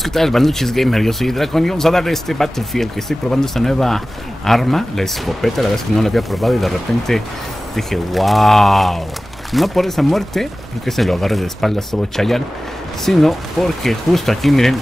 Pues qué tal, Banduchis Gamer, yo soy Dracon y vamos a darle este Battlefield que estoy probando esta nueva arma, la escopeta, la verdad es que no la había probado y de repente dije, wow. No por esa muerte, porque se lo agarre de espaldas todo Chayan, sino porque justo aquí, miren,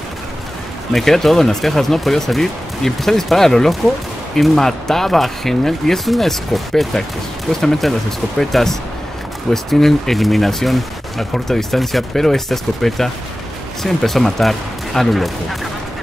me quedé todo en las cajas, no podía salir y empecé a disparar a lo loco y mataba genial. Y es una escopeta, que supuestamente las escopetas pues tienen eliminación a corta distancia, pero esta escopeta se empezó a matar a lo loco.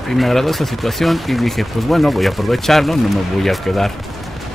Y me agradó esa situación y dije, pues bueno, voy a aprovecharlo, no me voy a quedar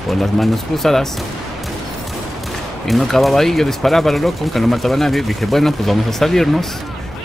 con las manos cruzadas. Y no acababa ahí, yo disparaba a lo loco, aunque no mataba a nadie. Dije, bueno, pues vamos a salirnos.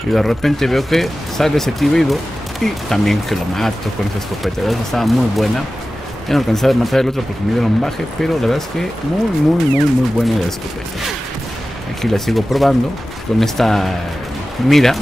Y de repente veo que sale ese tío vivo y también que lo mato con esa escopeta. La verdad estaba muy buena. Ya no alcanzaba a matar el otro porque me dieron baje, pero la verdad es que muy, muy, muy, muy buena la escopeta. Aquí la sigo probando con esta mira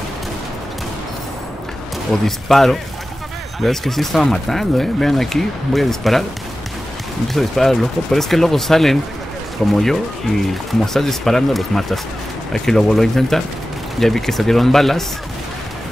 disparo. La verdad es que sí estaba matando, ¿eh? Vean aquí, voy a disparar. Empiezo a disparar loco, pero es que luego salen como yo y como estás disparando los matas. Aquí lo vuelvo a intentar. Ya vi que salieron balas.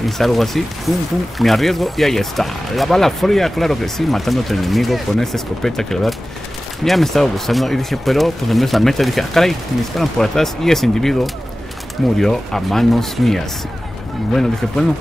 Y salgo así, pum, pum, me arriesgo y ahí está. La bala fría, claro que sí, matando a tu enemigo con esta escopeta que la verdad ya me estaba gustando. Y dije, pero pues no es la meta. dije, ah, caray, me disparan por atrás y ese individuo murió a manos mías. Bueno, dije, bueno,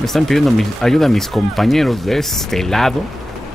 me están pidiendo ayuda a mis compañeros de este lado.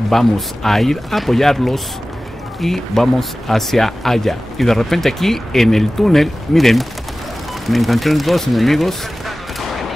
Vamos a ir a apoyarlos y vamos hacia allá. Y de repente aquí en el túnel, miren, me encontré dos enemigos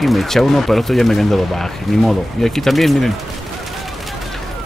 y me eché uno, pero otro ya me habían dado baje, ni modo. Y aquí también, miren,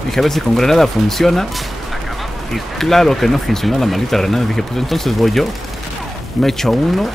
dije a ver si con granada funciona. Y claro que no funcionó la maldita granada. Dije, pues entonces voy yo. Me echo uno.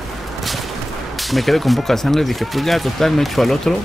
Me quedé con poca sangre. Dije, pues ya, total, me echo al otro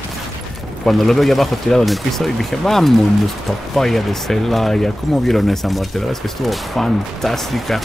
cuando lo veo ya abajo tirado en el piso y dije, vámonos papaya de Celaya. ¿Cómo vieron esa muerte? La verdad es que estuvo fantástica.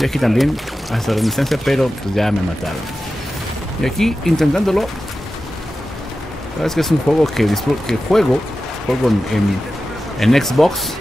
Y aquí también hasta la distancia, pero pues ya me mataron. Y aquí intentándolo. La verdad es que es un juego que, que juego, juego en, en, Xbox.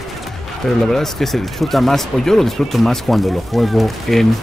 Pero la verdad es que se disfruta más, o yo lo disfruto más cuando lo juego en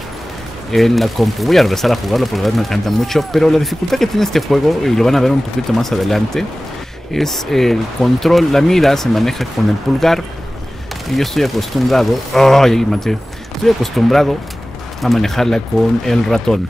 en la compu. Voy a regresar a jugarlo porque la verdad me encanta mucho. Pero la dificultad que tiene este juego, y lo van a ver un poquito más adelante, es el control, la mira se maneja con el pulgar y yo estoy acostumbrado, ay, estoy acostumbrado a manejarla con el ratón.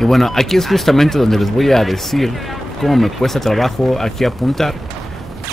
Y bueno, aquí es justamente donde les voy a decir cómo me cuesta trabajo aquí apuntar,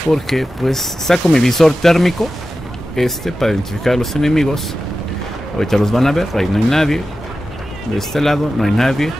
porque pues saco mi visor térmico, este, para identificar a los enemigos. Ahorita los van a ver, ahí no hay nadie. De este lado no hay nadie.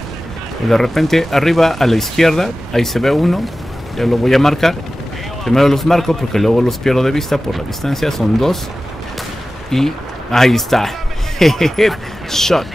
Y de repente arriba a la izquierda, ahí se ve uno ya lo voy a marcar. Primero los marco porque luego los pierdo de vista por la distancia. Son dos. Y ahí está. Shot.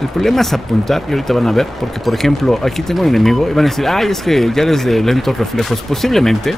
El problema es apuntar y ahorita van a ver, porque por ejemplo, aquí tengo un enemigo y van a decir, ay, es que ya desde lentos reflejos, posiblemente,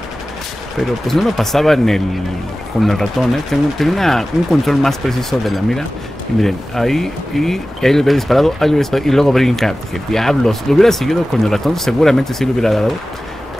pero pues no me pasaba en el con el ratón, ¿eh? Tengo, tenía un control más preciso de la mira. Y miren, ahí y, ahí le hubiera disparado, ahí disparado y luego brinca. Dije, diablos, lo hubiera seguido con el ratón, seguramente sí lo hubiera dado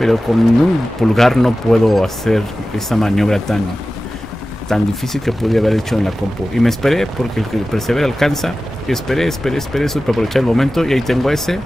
pero con un pulgar no puedo hacer esa maniobra tan tan difícil que pude haber hecho en la compu. Y me esperé porque el persevera alcanza. Y esperé, esperé, esperé eso para aprovechar el momento. Y ahí tengo ese.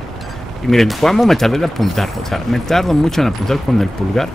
Y miren, ¿cómo me tardé en apuntar? O sea, me tardo mucho en apuntar con el pulgar.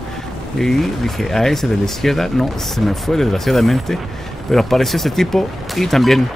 Y dije, a ese de la izquierda, no, se me fue desgraciadamente. Pero apareció este tipo y también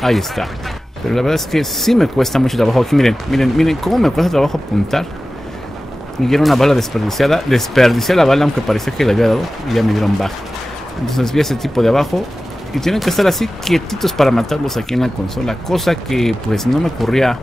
ahí está. Pero la verdad es que sí me cuesta mucho trabajo. Aquí miren, miren, miren cómo me cuesta trabajo apuntar y era una bala desperdiciada. Desperdicié la bala aunque parecía que le había dado y ya me dieron baja. Entonces vi a ese tipo de abajo y tienen que estar así quietitos para matarlos aquí en la consola. Cosa que pues no me ocurría,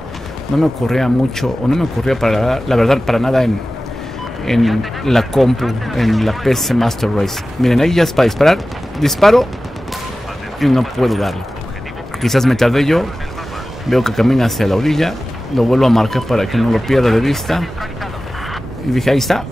no me ocurría mucho o no me ocurría para la, verdad para nada en, en la compu, en la PC Master Race. Miren, ahí ya es para disparar. Disparo y no puedo darle. Quizás me tardé yo. Veo que camina hacia la orilla. Lo vuelvo a marcar para que no lo pierda de vista. Y dije, ahí está.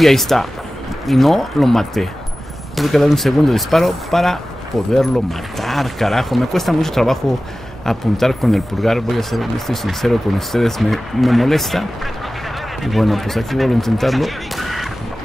Y ahí está. Y no lo maté. Tuve que dar un segundo disparo para poderlo matar, carajo. Me cuesta mucho trabajo apuntar con el pulgar. Voy a ser estoy sincero con ustedes. Me, molesta. Y bueno, pues aquí vuelvo a intentarlo.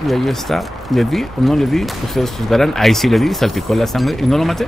Y ahí está. ¿Le di o no le di? Ustedes juzgarán. Ahí sí le di. Salpicó la sangre y no lo maté.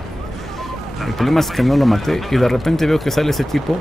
El problema es que no lo maté. Y de repente veo que sale ese tipo.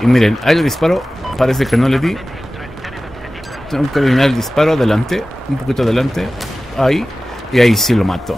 Y miren, ahí le disparo. Parece que no le di. Tengo que adivinar el disparo adelante, un poquito adelante, ahí, y ahí sí lo mato.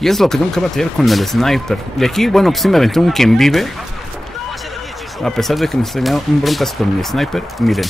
Y es lo que tengo que batallar con el sniper. Y aquí, bueno, pues sí me aventé un quien vive. A pesar de que me tenía un broncas con mi sniper, miren.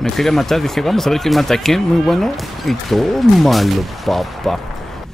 Me quería matar, dije, vamos a ver quién mata a quién, muy bueno. Y tómalo, papá.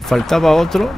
Faltaba otro,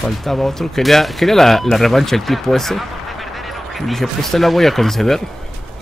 faltaba otro. Quería, quería la, la revancha el tipo ese. Y dije, pues te la voy a conceder.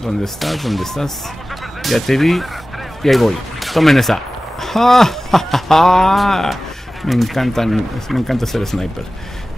¿Dónde estás? ¿Dónde estás? Ya te vi. Y ahí voy. Tomen esa. Me encantan, me encanta ser sniper.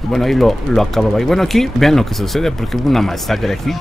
Bueno, ahí lo, lo acababa. Y bueno, aquí vean lo que sucede porque hubo una masacre aquí.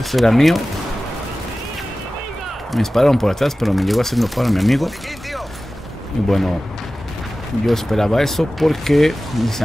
Ese era mío. Me dispararon por atrás, pero me llegó haciendo para mi amigo. Y bueno, yo esperaba eso porque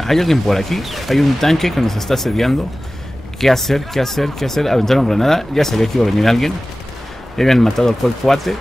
hay alguien por aquí, hay un tanque que nos está asediando. ¿Qué hacer? ¿Qué hacer? ¿Qué hacer? Aventaron granada, ya sabía que iba a venir alguien. Ya habían matado al cuate.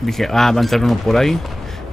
Dije, ah, va a entrar uno por ahí.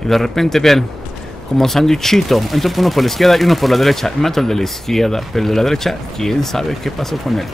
Y de repente, vean, como sándwichito. Entró uno por la izquierda y uno por la derecha. Mato el de la izquierda, pero el de la derecha, quién sabe qué pasó con él.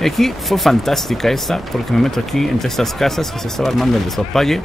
Y aquí fue fantástica esta, porque me meto aquí entre estas casas que se estaba armando el desopalle.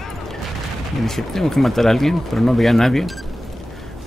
Y dije, tengo que matar a alguien, pero no veía a nadie.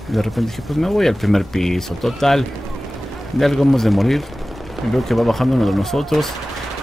Y de repente dije, pues me voy al primer piso. Total, de algo hemos de morir. Y veo que va bajando uno de nosotros.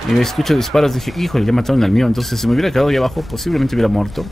Y escucho disparos. Dije, híjole, ya mataron al mío. Entonces, si me hubiera quedado ahí abajo, posiblemente hubiera muerto.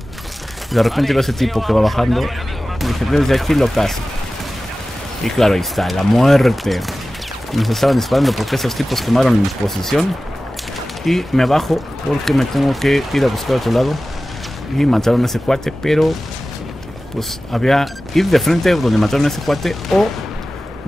De repente veo ese tipo que va bajando. Dije, desde aquí lo caso. Y claro, ahí está, la muerte. Nos estaban disparando porque esos tipos tomaron mi posición. Y me bajo porque me tengo que ir a buscar a otro lado. Y mataron a ese cuate, pero pues había ir de frente donde mataron a ese cuate o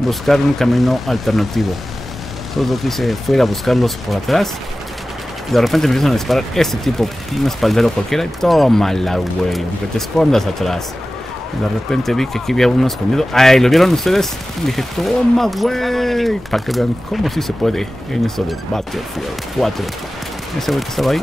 buscar un camino alternativo. Todo lo que hice fue ir a buscarlos por atrás. De repente me empiezan a disparar este tipo, un espaldero cualquiera. Y tómala, güey, aunque te escondas atrás. De repente vi que aquí había uno escondido. ¡Ay! ¿Lo vieron ustedes? Y dije, toma, güey. Para que vean cómo sí se puede en esto de Battlefield 4. Ese güey que estaba ahí.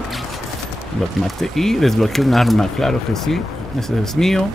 Lo maté y desbloqueé un arma, claro que sí. Ese es mío.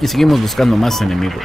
Y seguimos buscando más enemigos.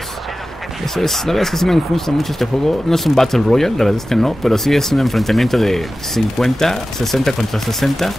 Eso es, la verdad es que sí me gusta mucho este juego. No es un Battle Royale, la verdad es que no, pero sí es un enfrentamiento de 50, 60 contra 60.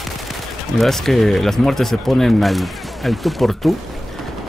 Y la verdad es que las muertes se ponen al, al tú por tú.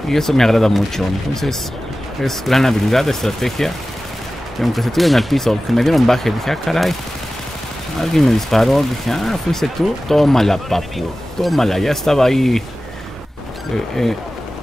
Y eso me agrada mucho. Entonces, es gran habilidad, estrategia. Que aunque se tiren al piso, que me dieron baje, dije, ah, caray. Alguien me disparó, dije, ah, fuiste tú. Tómala, papu. Tómala, ya estaba ahí eh, eh,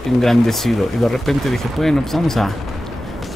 engrandecido. Y de repente dije, bueno, pues vamos a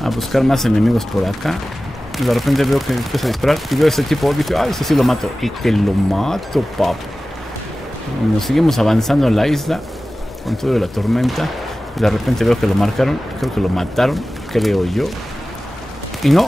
a buscar más enemigos por acá. Y de repente veo que empieza a disparar y veo a ese tipo. Dije, ay, ese sí lo mato. Y que lo mato, pap. nos seguimos avanzando en la isla con toda la tormenta. Y de repente veo que lo marcaron. Creo que lo mataron, creo yo. Y no,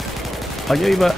allá iba,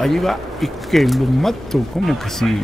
allá iba y que lo mato. como que sí?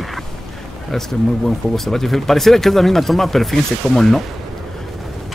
Es que muy buen juego este Battlefield. Pareciera que es la misma toma, pero fíjense cómo no.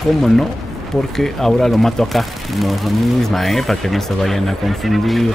Cómo no porque ahora lo mato acá. No es la misma, ¿eh? Para que no se vayan a confundir.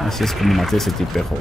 Así es como maté ese tipejo,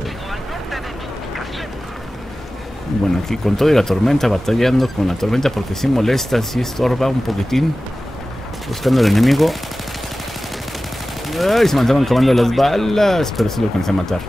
Bueno, aquí con todo y la tormenta, batallando con la tormenta porque si molesta, si estorba un poquitín. Buscando al enemigo. Ay, se me estaban acabando las balas, pero sí lo alcancé a matar.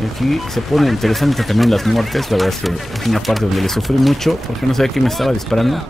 Y aquí se pone interesante también las muertes. La verdad es que es una parte donde le sufrí mucho porque no sabía quién me estaba disparando.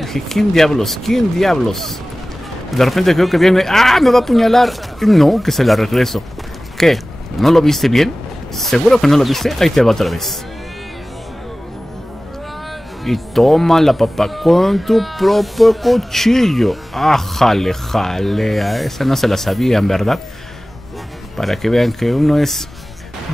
Dije, ¿quién diablos? ¿Quién diablos? De repente creo que viene. ¡Ah! Me va a apuñalar. No, que se la regreso. ¿Qué? ¿No lo viste bien? ¿Seguro que no lo viste? Ahí te va otra vez. Y toma la papá con tu propio cuchillo. Ah, jale, jale. Esa no se la sabían, ¿verdad? Para que vean que uno es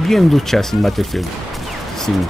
bien duchas en Battlefield 5.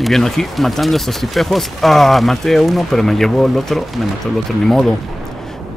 Y viene aquí matando a estos tipejos. Ah, maté a uno, pero me llevó el otro. Me mató el otro, ni modo.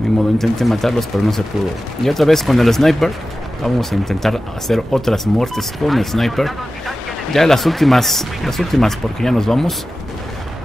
Ni modo, intenté matarlos, pero no se pudo. Y otra vez con el sniper. Vamos a intentar hacer otras muertes con el sniper. Ya las últimas, las últimas, porque ya nos vamos.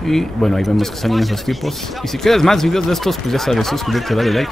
Y bueno, ahí vemos que salen esos tipos. Y si quieres más videos de estos, pues ya sabes, suscribirte, darle like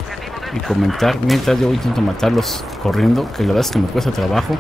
y comentar. Mientras yo intento matarlos corriendo, que la verdad es que me cuesta trabajo.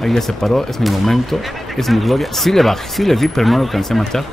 Ahí ya se paró, es mi momento, es mi gloria. Sí le bajé, sí le di, pero no lo alcancé a matar.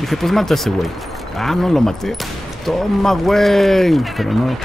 Dije, pues mata a ese güey. Ah, no lo maté. Toma, güey. Pero no,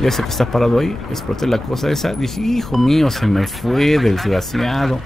ya que está parado ahí. Exploté la cosa esa. Dije, hijo mío, se me fue, desgraciado.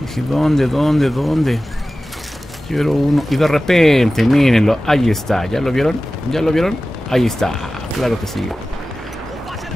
Dije, ¿dónde, dónde, dónde? Quiero uno. Y de repente, mírenlo. Ahí está. ¿Ya lo vieron? ¿Ya lo vieron? Ahí está. Claro que sí.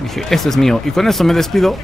Dije, este es mío. Y con esto me despido.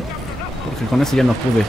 Porque con ese ya no pude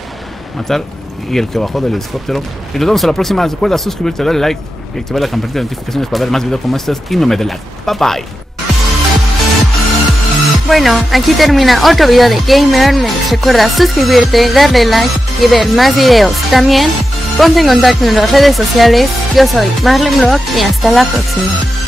matar. Y el que bajó del helicóptero. Y nos vemos a la próxima. Recuerda suscribirte, darle like y activar la campanita de notificaciones para ver más videos como estos. Y no me dé like. Bye bye. Bueno, aquí termina otro video de Gamer Mex. Recuerda suscribirte, darle like y ver más videos. También ponte en contacto en las redes sociales. Yo soy Marlene Block y hasta la próxima.